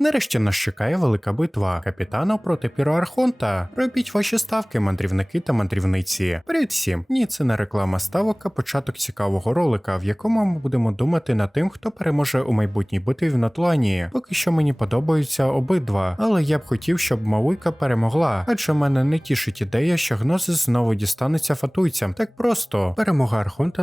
Нарешті нас чекає велика битва капітана проти піроархонта. Робіть ваші ставки, мандрівники та мандрівниці. Привіт всім! Ні, це не реклама ставок, а початок цікавого ролика, в якому ми будемо думати над тим, хто переможе у майбутній битві в Натлані. Поки що мені подобаються обидва, але я б хотів, щоб Мауйка перемогла, адже мене не тішить ідея, що гнозис знову дістанеться фатуйцям. Так просто перемога Архонта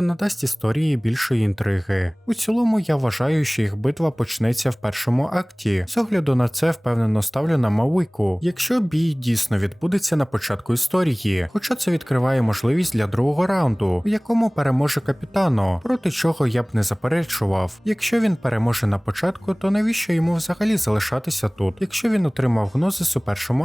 надасть історії більшої інтриги. У цілому я вважаю, що їх битва почнеться в першому акті. Огляду на це впевнено ставлю на Мауйку, якщо бій дійсно відбудеться на початку історії, хоча це відкриває можливість для другого раунду, в якому переможе капітано, проти чого я б не заперечував. Якщо він переможе на початку, то навіщо йому взагалі залишатися тут? Якщо він отримав гнозис у першому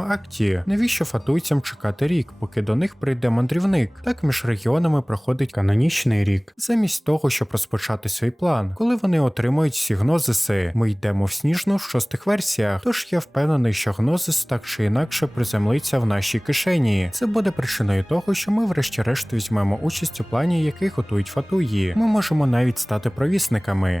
акті, навіщо фатуйцям чекати рік, поки до них прийде мандрівник? Так між регіонами проходить канонічний рік, замість того, щоб розпочати свій план. Коли вони отримують всі гнозиси, ми йдемо в сніжну в шостих версіях. Тож я впевнений, що гнозис так чи інакше приземлиться в нашій кишені. Це буде причиною того, що ми, врешті-решт, візьмемо участь у плані, який готують фатуї. Ми можемо навіть стати провісниками,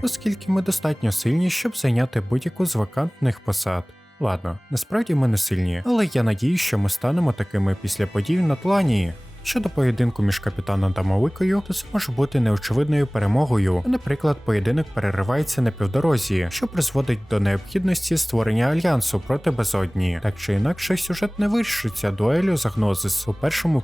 оскільки ми достатньо сильні, щоб зайняти будь-яку з вакантних посад. Ладно, насправді ми не сильні, але я надію, що ми станемо такими після подій на тлані. Щодо поєдинку між капітаном та Маликою, то це може бути неочевидною перемогою. Наприклад, поєдинок переривається на півдорозі, що призводить до необхідності створення альянсу проти безодні. Так чи інакше, сюжет не вирішиться дуелю за гнозис у першому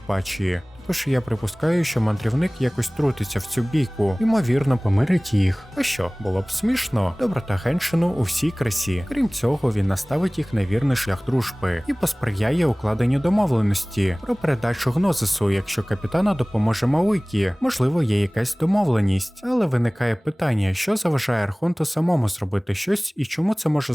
патчі. Також я припускаю, що мандрівник якось трутиться в цю бійку, ймовірно, помирить їх. А що, було б смішно? Доброта Геншину у всій красі. Крім цього, він наставить їх на вірний шлях дружби і посприяє укладенню домовленості про передачу гнозису, якщо капітана допоможе Мауйкі. Можливо, є якась домовленість, але виникає питання, що заважає Архонту самому зробити щось і чому це може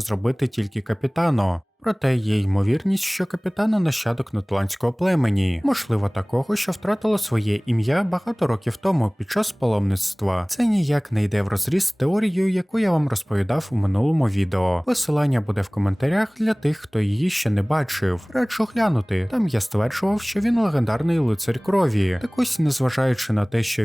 зробити тільки капітано. Проте є ймовірність, що капітана нащадок нотландського племені, можливо, такого, що втратило своє ім'я багато років тому під час паломництва. Це ніяк не йде в розріз з теорією, яку я вам розповідав у минулому відео. Посилання буде в коментарях для тих, хто її ще не бачив. Раджу глянути. Там я стверджував, що він легендарний лицар крові. Так ось, незважаючи на те, що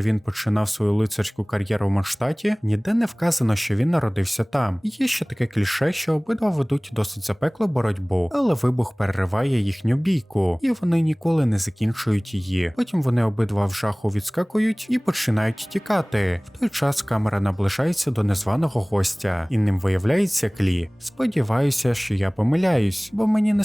він починав свою лицарську кар'єру в Манштаті, ніде не вказано, що він народився там. Є ще таке кліше, що обидва ведуть досить запекло боротьбу боротьбу, але вибух перериває їхню бійку, і вони ніколи не закінчують її. Потім вони обидва в жаху відскакують і починають тікати. В той час камера наближається до незваного гостя, і ним виявляється клі. Сподіваюся, що я помиляюсь, бо мені не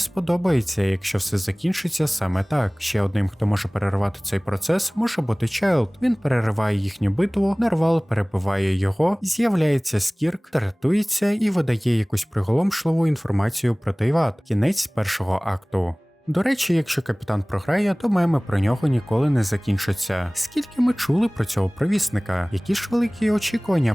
сподобається, якщо все закінчиться саме так. Ще одним, хто може перервати цей процес, може бути Чайлд. Він перериває їхню битву, нарвал перебиває його, з'являється скірк, рятується і видає якусь приголомшливу інформацію про Тайват. Кінець першого акту. До речі, якщо капітан програє, то меми про нього ніколи не закінчаться. Скільки ми чули про цього провісника, які ж великі очікування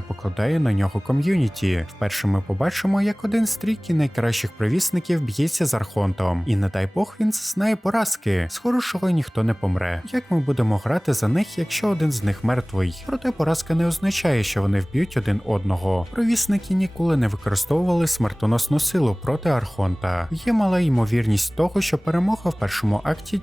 покладає на нього ком'юніті. Вперше ми побачимо, як один з трійки найкращих провісників б'ється з архонтом, і не дай Бог він зазнає поразки. З хорошого ніхто не помре. Як ми будемо грати за них, якщо один з них мертвий? Проте поразка не означає, що вони вб'ють один одного. Провісники ніколи не використовували смертоносну силу проти архонта. Є мала ймовірність того, що перемога перемога в першому акті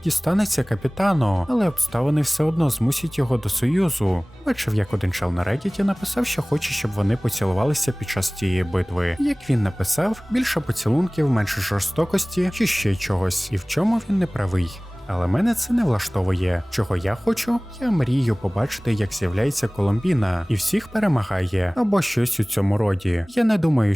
дістанеться капітану, але обставини все одно змусять його до союзу. Бачив, як один чел на Reddit написав, що хоче, щоб вони поцілувалися під час цієї битви. Як він написав, більше поцілунків, менше жорстокості чи ще чогось, і в чому він не правий. Але мене це не влаштовує. Чого я хочу? Я мрію побачити, як з'являється Коломбіна, і всіх перемагає, або щось у цьому роді. Я не думаю,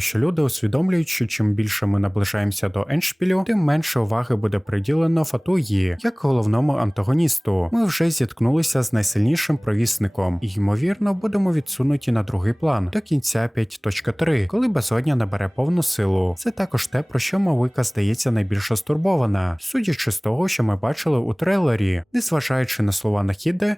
що люди усвідомлюють, що чим більше ми наближаємося до Еншпілю, тим менше уваги буде приділено Фатуї, як головному антагоністу. Ми вже зіткнулися з найсильнішим провісником, і ймовірно будемо відсунуті на другий план до кінця 5.3, коли безодня набере повну силу. Це також те, про що Мавика здається найбільш стурбована, судячи з того, що ми бачимо бачили у трейлері. Незважаючи на слова Нахіде,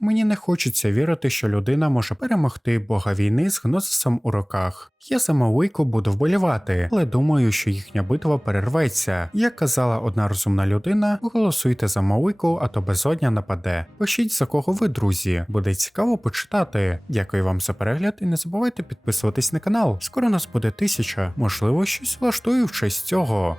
мені не хочеться вірити, що людина може перемогти бога війни з гнозисом у руках. Я за Мауйку буду вболівати, але думаю, що їхня битва перерветься. Як казала одна розумна людина, голосуйте за Мауйку, а то безодня нападе. Пишіть за кого ви, друзі, буде цікаво почитати. Дякую вам за перегляд і не забувайте підписуватись на канал. Скоро нас буде тисяча, можливо, щось влаштую в честь цього.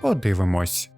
Подивимось.